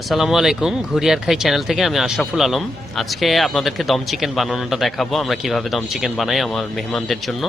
আসসালামু আলাইকুম, ঘুরিয়ার খাই চ্যানেল থেকে আমি আশরাফুল আলম। আজকে আপনাদেরকে দম চিকেন বানানোটা দেখাবো, আমরা কীভাবে দম চিকেন বানাই আমার মেহমানদের জন্য।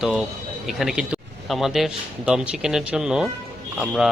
তো এখানে কিন্তু আমাদের দম চিকেনের জন্য আমরা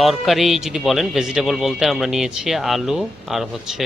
তরকারি যদি বলেন ভেজিটেবল বলতে আমরা নিয়েছি আলু আর হচ্ছে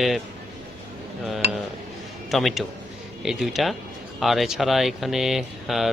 টমেটো, এই দুইটা। আর এছাড়া এখানে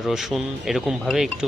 রসুন, এরকমভাবে একটু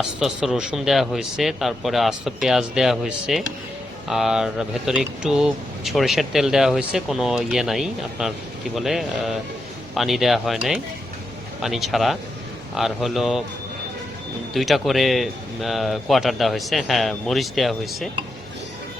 আস্ত আস্ত রসুন দেওয়া হয়েছে, তারপরে আস্ত পেঁয়াজ দেওয়া হয়েছে, আর ভেতরে একটু সরিষার তেল দেওয়া হয়েছে, কোনো ইয়ে নাই, আপনার কি বলে পানি দেওয়া হয় নাই, পানি ছাড়া। আর হলো দুইটা করে কোয়ার্টার দেওয়া হয়েছে হ্যাঁ মরিচ দেওয়া হয়েছে।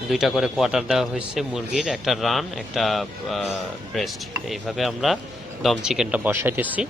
দুইটা করে কোয়ার্টার দেওয়া হয়েছে মুরগির, একটা রান, একটা ব্রেস্ট এইভাবে আমরা দম চিকেনটা বসাইতেছি।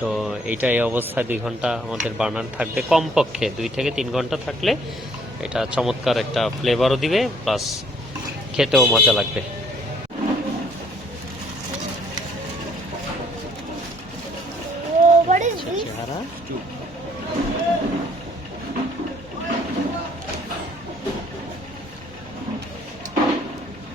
তো এইটা এই অবস্থায় দুই ঘণ্টা আমাদের বানান থাকবে কমপক্ষে। দুই থেকে তিন ঘণ্টা থাকলে এটা চমৎকার একটা ফ্লেভারও দিবে প্লাস খেতেও মজা লাগবে।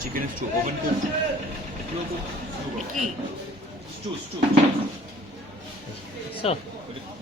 চিকেন স্টু ওভেন কুক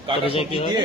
কাটা সবজি দিয়ে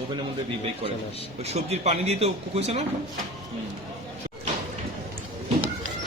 ওভেনের মধ্যে বেক করে। ওই সবজির পানি দিয়ে তো কুক হয়েছে না?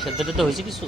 সেদ্ধটা তো হয়েছে কিছু?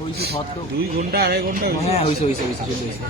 হয়েছে ভাত দুই ঘণ্টা আড়াই ঘণ্টা হ্যাঁ হয়েছে হয়েছে হয়েছে চলে হয়েছে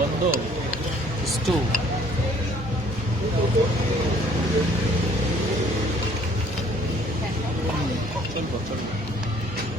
বন্ধ। স্টু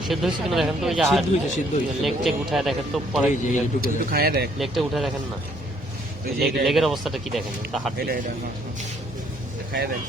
সেদ্ধ হয়েছে কিনা দেখেন তো ওই যে সিদ্ধ হয়েছে, সিদ্ধ হয়েছে। লেগ টেক উঠায় দেখেন তো পরে এই যে এইটুকু একটু খাইয়ে দেখ লেগটা উঠে দেখেন না। লেগ- লেগের অবস্থাটা কি দেখেন? তা হাত এটা এটা হ্যাঁ, হ্যাঁ।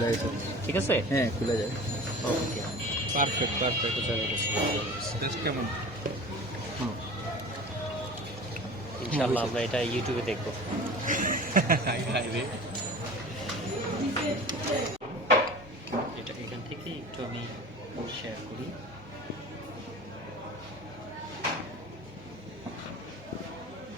দেখ ঠিক আছে? হ্যাঁ খুলে যায়। ওকে পারফেক্ট পারফেক্ট টেস্ট কেমন? ইনশাআল্লাহ আমরা এটা ইউটিউবে দেখব। হাই হাই রে এটা এখান থেকে একটু আমি শেয়ার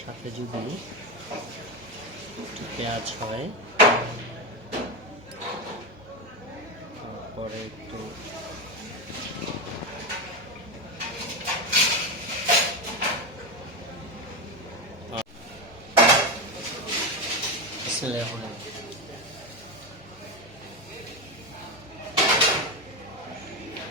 সাথে যদি পেঁয়াজ হয় তারপরে একটু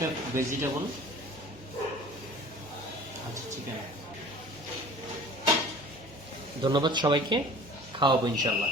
বিসমিল্লাহির ভেজিটেবল আচ্ছা চিকেন ধন্যবাদ সবাইকে খাওয়াবো ইনশাল্লাহ